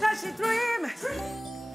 다시 드림.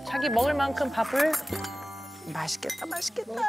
자기 먹을 만큼 밥을 맛있겠다, 맛있겠다.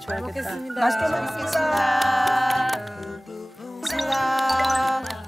줘야겠다. 맛있게 먹겠습니다. 감사합니다.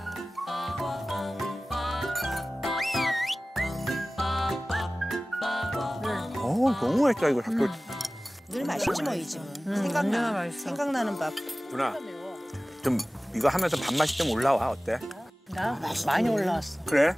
어 너무 맛있다 이거 닭도. 늘 맛있지 뭐 이 집은. 얼마나 생각나. 맛있어. 생각나는 밥. 누나 좀 이거 하면서 밥맛이 좀 올라와 어때? 나 많이 올라왔어. 그래?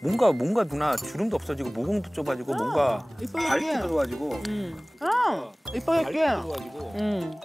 뭔가 뭔가 누나 주름도 없어지고 모공도 좁아지고 뭔가 밝기도 좋아지고 이뻐게 밝기도 좋아지고 음.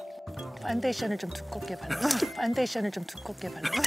파운데이션을 좀 두껍게 발랐어. 파운데이션을 좀 두껍게 발랐어.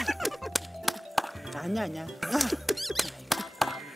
아니야 아니야.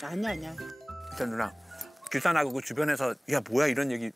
아니야 아니야. 일단 누나 규산하고 그 주변에서 야 뭐야 이런 얘기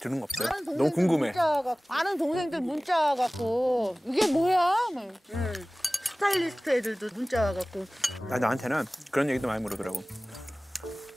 들은 거 없어요? 너무 궁금해. 문자가 아는 동생들 문자 갖고 이게 뭐야? 스타일리스트 애들도 문자 갖고 나 나한테는 그런 얘기도 많이 물어보더라고.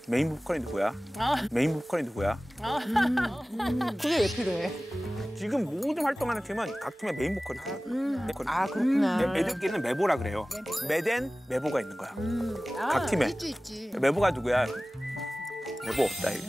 메인 보컬이 누구야? 메인 보컬이 누구야? 그게 왜 필요해? 지금 모든 활동하는 팀은 각 팀의 메인 보컬이 있어요. 보컬이. 아 그렇구나. 애- 애들끼리는 메보라 그래요. 메덴 메보가 있는 거야. 각 팀에 있지 있지. 메보가 누구야? 메보 없다 이거.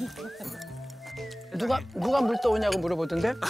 누가 누가 물 떠오냐고 물어보던데?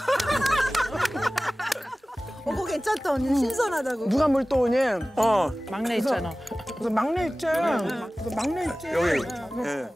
어, 그거 괜찮다 언니 신선하다고. 누가 물 떠오니? 어 막내 있잖아. 그래서 막내 있지. 그 막내 있지. 여기. 예.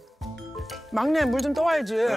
막내 물 좀 떠와야지. 예.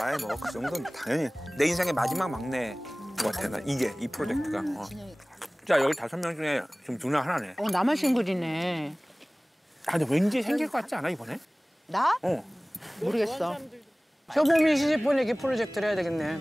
아이 뭐그 정도는 당연히 내 인생의 마지막 막내 것 같아. 나 이게 이 프로젝트가. 어. 자 여기 다섯 명 중에 지금 누나 하나네. 어 나만 싱글이네. 아 근데 왠지 생길 것 같지 않아 이번에? 나? 어. 모르겠어. 효범이 시집 보내기 프로젝트를 해야 되겠네.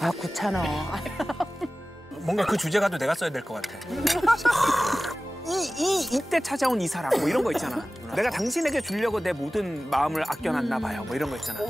아 귀찮아. 뭔가 그 주제가도 내가 써야 될 것 같아. 이, 이, 이때 찾아온 이 사람, 뭐 이런 거 있잖아. 내가 당신에게 주려고 내 모든 마음을 아껴놨나 봐요. 뭐 이런 거 있잖아.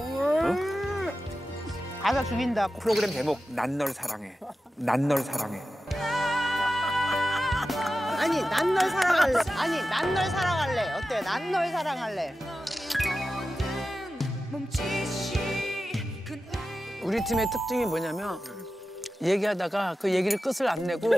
가사 죽인다. 프로그램 제목, 난 널 사랑해. 난 널 사랑해. 아니 난 널 사랑할래. 아니 난 널 사랑할래. 어때? 난 널 사랑할래. 우리 팀의 특징이 뭐냐면 얘기하다가 그 얘기를 끝을 안 내고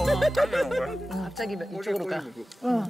갑자기 이쪽으로 가. 어.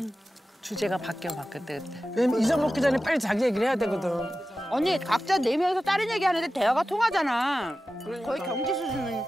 주제가 바뀌어 때. 왜냐면 잊어먹기 전에 빨리 자기 얘기를 해야 되거든. 언니 각자 네 명이서 다른 얘기 하는데 대화가 통하잖아. 거의 경지 수준은